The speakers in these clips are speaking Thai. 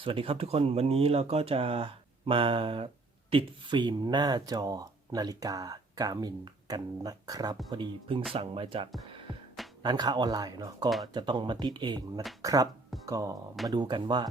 สวัสดีครับทุกคนวันนี้เราก็จะมาติดฟิล์มหน้าจอนาฬิกากามินกันนะครับพอดีเพิ่งสั่งมาจากร้านค้าออนไลน์เนาะก็จะต้องมาติดเองนะครับ ก็มาดูกันว่า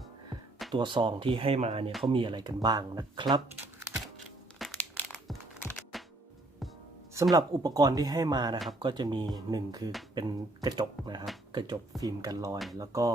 ตัวซองที่ให้มาเนี่ยเขามีอะไรกันบ้างนะครับสำหรับอุปกรณ์ที่ให้มานะครับ ก็จะมีหนึ่งคือเป็นกระจกนะครับ กระจกฟิล์มกันรอย แล้วก็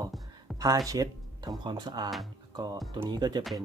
ผ้าเช็ด ทำความสะอาด แล้วก็ตัวนี้ก็จะเป็น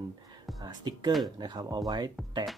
สติกเกอร์นะครับเอาไว้แตะ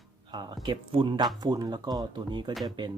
เก็บฝุ่นดักฝุ่นแล้วก็ตัวนี้ก็จะเป็น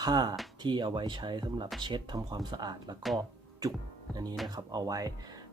ผ้าที่เอาไว้ใช้สำหรับเช็ดทำความสะอาด แล้วก็จุกอันนี้นะครับเอาไว้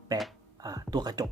แปะตัวกระจก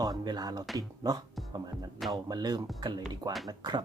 ตอนเวลาเราติดเนาะประมาณนั้นเรามาเริ่มกันเลยดีกว่านะครับ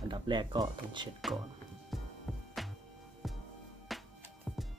อันดับแรกก็ต้องเช็ดก่อน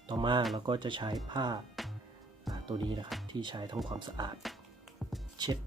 ต่อมาเราก็จะใช้ผ้า ตัวนี้นะครับ ที่ใช้ทำความสะอาด เช็ด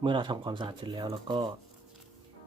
เมื่อเราทำความสะอาดเสร็จแล้วเราก็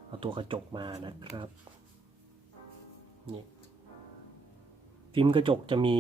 เอาตัวกระจกมานะครับนี่ฟิล์มกระจกจะมี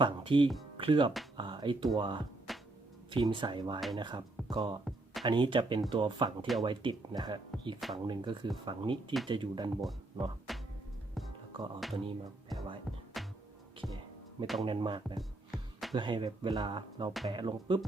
ฝั่งที่เคลือบอไอตัวฟิล์มใสไว้นะครับ ก็ อันนี้จะเป็นตัวฝั่งที่เอาไว้ติดนะฮะ อีกฝั่งหนึ่งก็คือฝั่งนี้ที่จะอยู่ด้านบนเนาะ แล้วก็เอาตัวนี้มาแปะไว้ โอเค ไม่ต้องแน่นมากนะ เพื่อให้แบบเวลาเราแปะลงปุ๊บ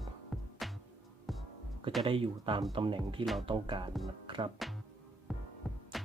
ก็จะได้อยู่ตามตำแหน่งที่เราต้องการนะครับ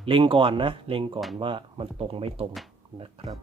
เล็งก่อนนะ เล็งก่อนว่ามันตรงไม่ตรงนะครับ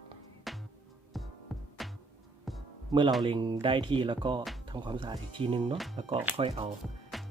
เมื่อเราเล็งได้ที่แล้วก็ทำความสะอาดอีกทีนึงเนาะ แล้วก็ค่อยเอา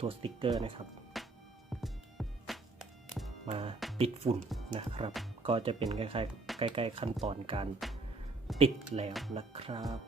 ตัวสติกเกอร์นะครับ มาปิดฝุ่นนะครับ ก็จะเป็นคล้ายๆใกล้ๆขั้นตอนการติดแล้วนะครับ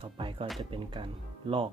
ต่อไปก็จะเป็นการลอก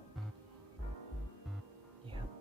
นี่ครับ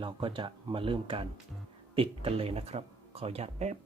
เราก็จะมาเริ่มการติดกันเลยนะครับ ขออนุญาตแป๊บ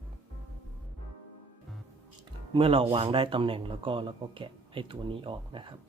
เมื่อเราวางได้ตำแหน่งแล้วก็แล้วก็แกะไอ้ตัวนี้ออกนะครับ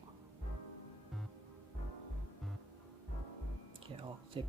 แกะออกเสร็จ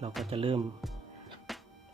เราก็จะเริ่ม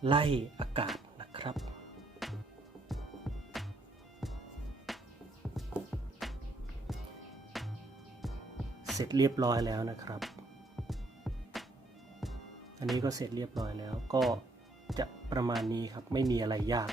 ไล่อากาศนะครับเสร็จเรียบร้อยแล้วนะครับ อันนี้ก็เสร็จเรียบร้อยแล้วก็ จะประมาณนี้ครับไม่มีอะไรยาก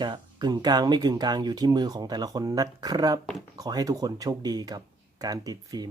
จะกึ่งกลางไม่กึ่งกลางอยู่ที่มือของแต่ละคนนะครับ ขอให้ทุกคนโชคดีกับการติดฟิล์ม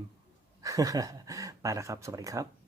ไปแล้วครับ สวัสดีครับ